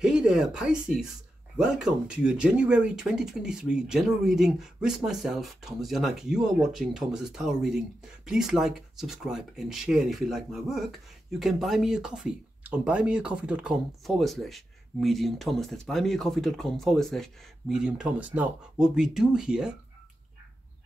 Hey there, Pisces! Welcome to your January 2023 general reading with myself, Thomas Janak. You are watching Thomas's Tarot reading. Please like, subscribe, and share. And if you like my work, you can buy me a coffee on buymeacoffee.com forward slash medium Thomas. That's buymeacoffee.com forward slash medium Thomas. Now, what we do here,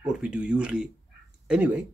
what we do usually anyway,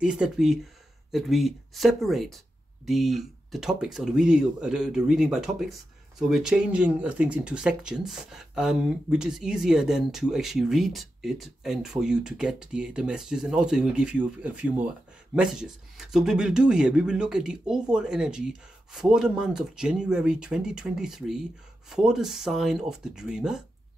is that we that we separate the the topics or the reading uh, the, the reading by topics so we're changing uh, things into sections, um, which is easier than to actually read it and for you to get the, the messages. And also it will give you a, few more messages. So what we will do here, we will look at the overall energy for the month of January 2023 for the sign of the dreamer,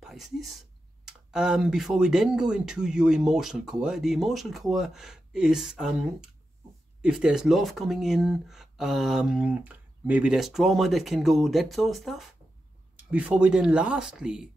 Pisces. Um, before we then go into your emotional core, the emotional core is um, if there's love coming in, um, maybe there's trauma that can go, that sort of stuff. Before we then lastly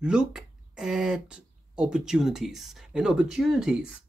look at opportunities. And opportunities,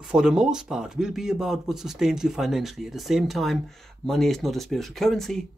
for the most part, will be about what sustains you financially. At the same time, money is not a spiritual currency.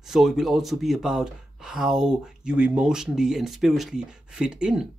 So it will also be about how you emotionally and spiritually fit in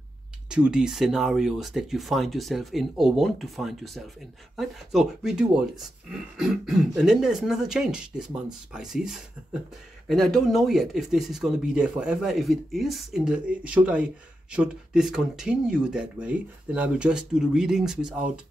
to these scenarios that you find yourself in or want to find yourself in right? So we do all this. And then there's another change this month pisces. And i don't know yet if this is going to be there forever. If it is in the should i should this continue that way then i will just do the readings without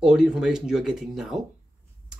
all the information you're getting now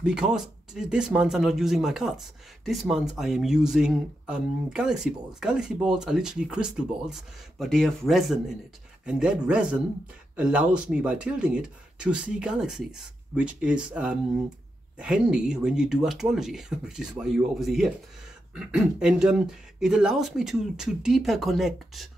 because this month I'm not using my cards. This month I am using um, galaxy balls. Galaxy balls are literally crystal balls, but they have resin in it. And that resin allows me, by tilting it, to see galaxies, which is um, handy when you do astrology, which is why you're obviously here. and um, it allows me to, to deeper connect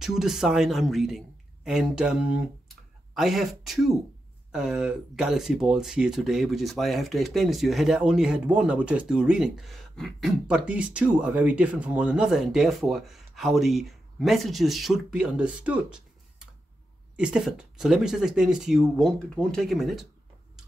to the sign I'm reading. And um, I have two uh, galaxy balls here today, which is why I have to explain this to you. Had I only had one, I would just do a reading. but these two are very different from one another, and therefore, how the messages should be understood is different. So let me just explain this to you. Won't, it won't take a minute.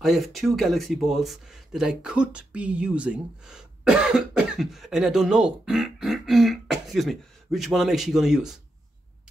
I have two galaxy balls that I could be using, and I don't know, excuse me, which one I'm actually going to use.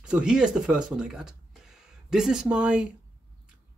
So here's the first one I got. This is my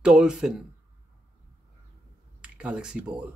dolphin galaxy ball.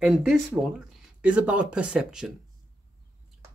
And this one is about perception.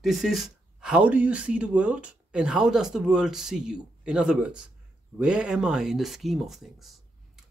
This is how do you see the world and how does the world see you? In other words, where am I in the scheme of things?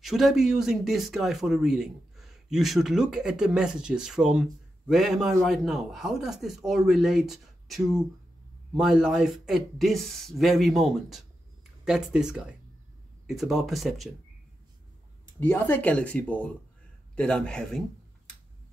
Should I be using this guy for the reading? You should look at the messages from where am I right now? How does this all relate to my life at this very moment? That's this guy. It's about perception. The other galaxy ball that I'm having,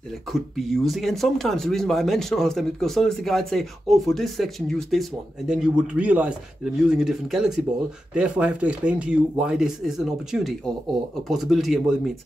that I could be using, and sometimes the reason why I mention all of them is because sometimes the guides say, oh, for this section, use this one. And then you would realize that I'm using a different galaxy ball. Therefore, I have to explain to you why this is an opportunity or, or a possibility and what it means.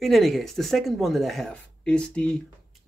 In any case, the second one that I have is the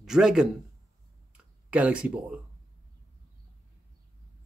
Dragon Galaxy Ball.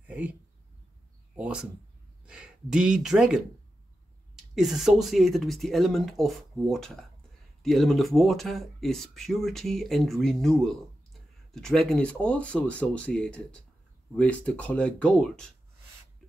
Hey, awesome. The Dragon is associated with the element of water. The element of water is purity and renewal. The dragon is also associated with the color gold,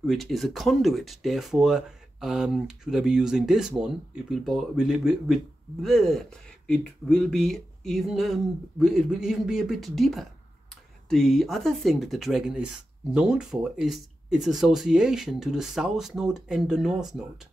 which is a conduit. Therefore, um, should I be using this one, it will, will, it, will, it will be even um, it will even be a bit deeper. The other thing that the dragon is known for is its association to the south node and the north node.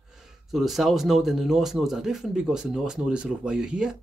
So the south node and the north nodes are different because the north node is sort of why you're here.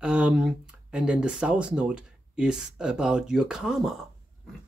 Um, and then the south node is about your karma.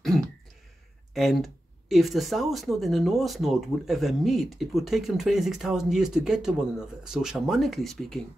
and if the south node and the north node would ever meet, it would take them 26,000 years to get to one another. So, shamanically speaking,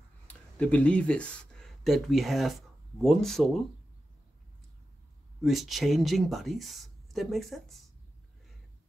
the belief is that we have one soul with changing bodies, if that makes sense.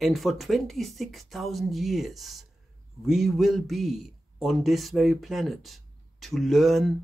And for 26,000 years, we will be on this very planet to learn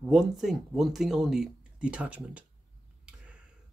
one thing, one thing only detachment.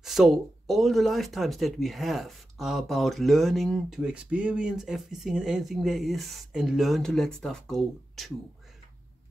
So, all the lifetimes that we have are about learning to experience everything and anything there is and learn to let stuff go too.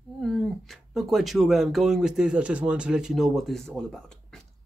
Mm, not quite sure where I'm going with this, I just wanted to let you know what this is all about.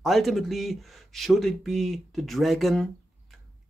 Ultimately, should it be the dragon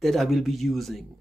that I will be using.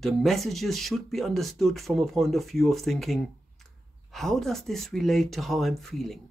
The messages should be understood from a point of view of thinking, how does this relate to how I'm feeling?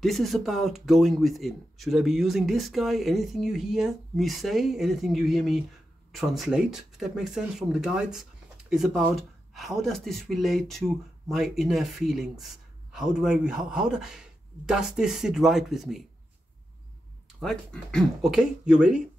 This is about going within. Should I be using this guy? Anything you hear me say, anything you hear me translate, if that makes sense, from the guides, is about how does this relate to my inner feelings? How do I, how, how do, does this sit right with me? Right? okay, you ready?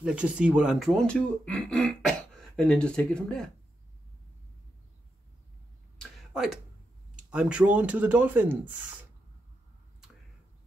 Let's just see what I'm drawn to and then just take it from there. Right, I'm drawn to the dolphins.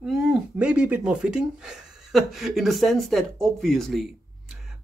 Mm, maybe a bit more fitting in the sense that obviously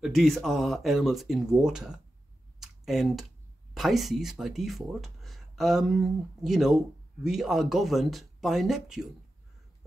these are animals in water and Pisces by default, um, you know, we are governed by Neptune,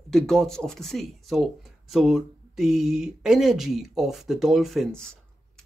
the gods of the sea. So, so the energy of the dolphins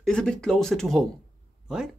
is a bit closer to home, right?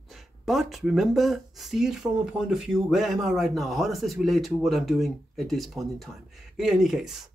But remember, see it from a point of view, where am I right now? How does this relate to what I'm doing at this point in time? In any case,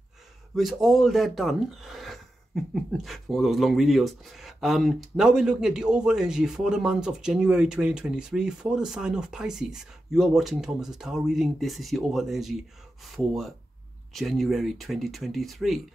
with all that done, for those long videos, um, now we're looking at the overall energy for the month of January 2023 for the sign of Pisces. You are watching Thomas's Tarot reading. This is your overall energy for January 2023.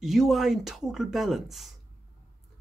You are in total balance,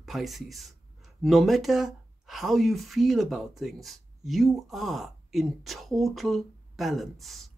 Pisces. No matter how you feel about things, you are in total balance.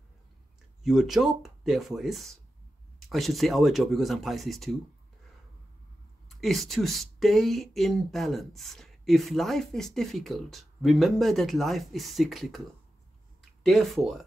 Your job, therefore, is I should say our job because I'm Pisces too is to stay in balance. If life is difficult, remember that life is cyclical. Therefore,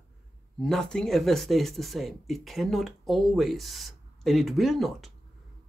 nothing ever stays the same. It cannot always, and it will not,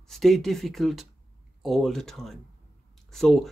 stay difficult all the time. So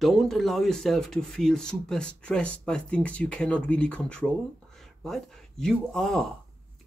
don't allow yourself to feel super stressed by things you cannot really control, right? You are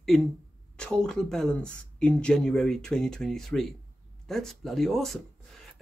in total balance in January 2023. That's bloody awesome.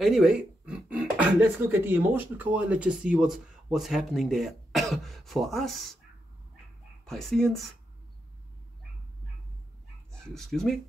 Anyway, let's look at the emotional core. Let's just see what's what's happening there. For us, Pisceans, excuse me,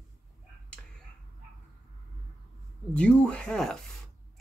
you have,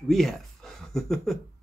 we have.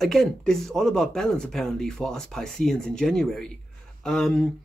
Again, this is all about balance apparently for us Pisceans in January. Um,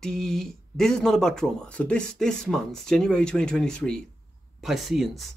the this is not about trauma. So this this month, January 2023, Pisceans,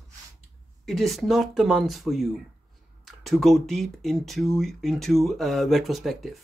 it is not the month for you to go deep into into uh, retrospective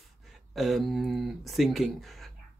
um, thinking.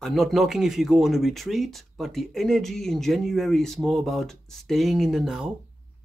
I'm not knocking if you go on a retreat, but the energy in January is more about staying in the now,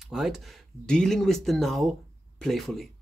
right? Dealing with the now playfully.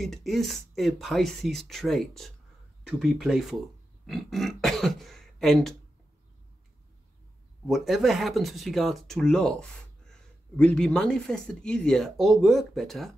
It is a Pisces trait to be playful. and whatever happens with regard to love, will be manifested easier or work better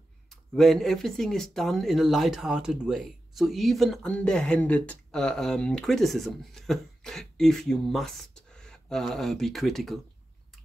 when everything is done in a light-hearted way. So even underhanded uh, um, criticism, if you must uh, uh, be critical,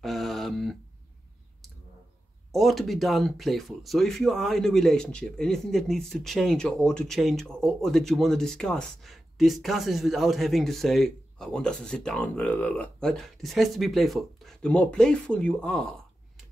um, ought to be done playful. So if you are in a relationship, anything that needs to change or, or to change or, or, that you want to discuss, discuss this without having to say, I want us to sit down, blah, blah, blah, right? This has to be playful. The more playful you are,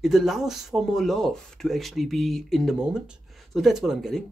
it allows for more love to actually be in the moment. So that's what I'm getting.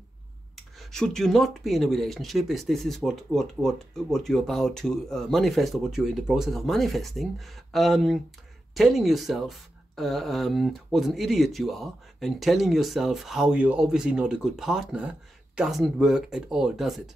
Should you not be in a relationship, is this is what what what what you're about to uh, manifest or what you're in the process of manifesting, um, telling yourself uh, um, what an idiot you are and telling yourself how you're obviously not a good partner doesn't work at all, does it?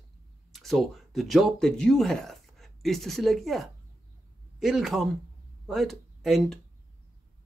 So the job that you have is to say like, yeah, it'll come, right? And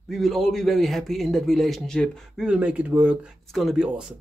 we will all be very happy in that relationship. We will make it work. It's going to be awesome.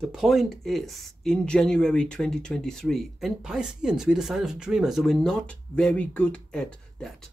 The point is, in January 2023, and Pisceans, we're the sign of the dreamer, so we're not very good at that.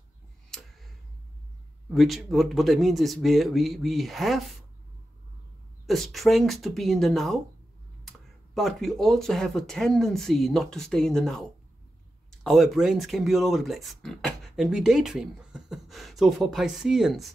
Which what, what that means is we we we have a strength to be in the now, but we also have a tendency not to stay in the now. Our brains can be all over the place, and we daydream. so for Pisceans,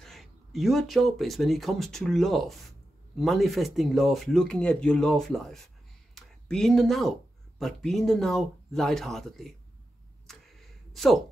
your job is when it comes to love, manifesting love, looking at your love life, be in the now, but be in the now lightheartedly. So,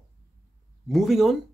moving on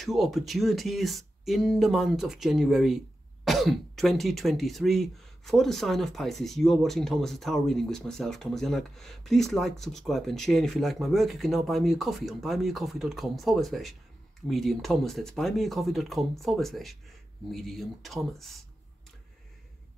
to opportunities in the month of January 2023 for the sign of Pisces. You are watching Thomas's Tarot reading with myself, Thomas Janak. Please like, subscribe, and share. And if you like my work, you can now buy me a coffee on buymeacoffee.com forward slash medium Thomas. That's buymeacoffee.com forward slash medium Thomas.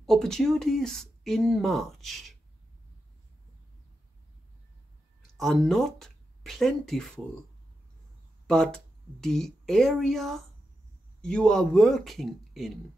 Opportunities in March are not plentiful, but the area you are working in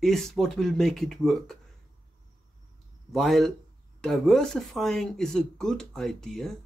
is what will make it work. While diversifying is a good idea,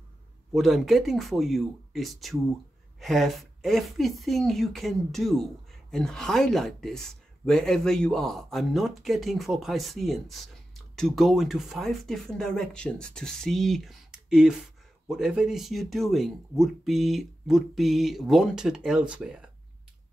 what I'm getting for you is to have everything you can do and highlight this wherever you are. I'm not getting for Pisceans to go into five different directions to see if whatever it is you're doing would be would be wanted elsewhere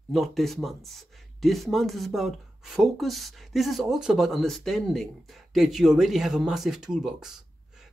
not this month this month is about focus. This is also about understanding that you already have a massive toolbox.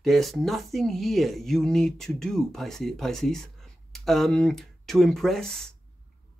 There's nothing here you need to do pisces um, to impress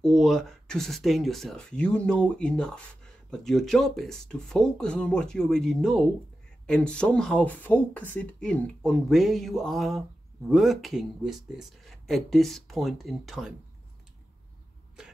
or to sustain yourself. You know enough. But your job is to focus on what you already know and somehow focus it in on where you are working with this at this point in time.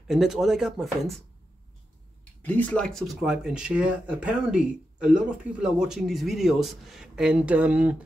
And that's all I got, my friends. Please like, subscribe, and share. Apparently, a lot of people are watching these videos, and um,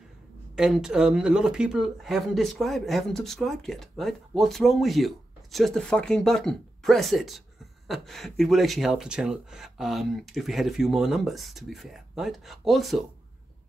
and um, a lot of people haven't described, haven't subscribed yet. Right? What's wrong with you? It's just a fucking button. Press it. it would actually help the channel um, if we had a few more numbers. To be fair, right? Also,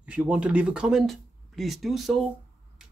if you want to leave a comment, please do so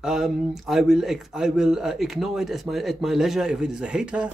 um, I will I will uh, ignore it as my at my leisure if it is a hater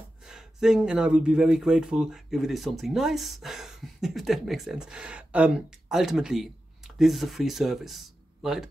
thing, and I will be very grateful if it is something nice, if that makes sense. Um, ultimately, this is a free service, right?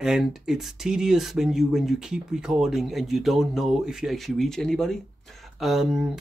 And it's tedious when you when you keep recording and you don't know if you actually reach anybody. Um,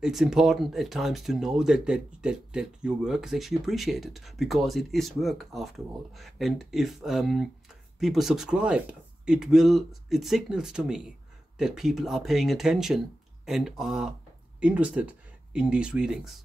it's important at times to know that, that that that your work is actually appreciated because it is work after all. And if um, people subscribe it will it signals to me that people are paying attention and are interested in these readings.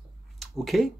Okay?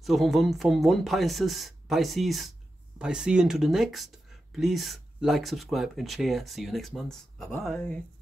So from one, from one Pisces, Pisces, Piscean to the next, please like, subscribe, and share. See you next month. Bye bye.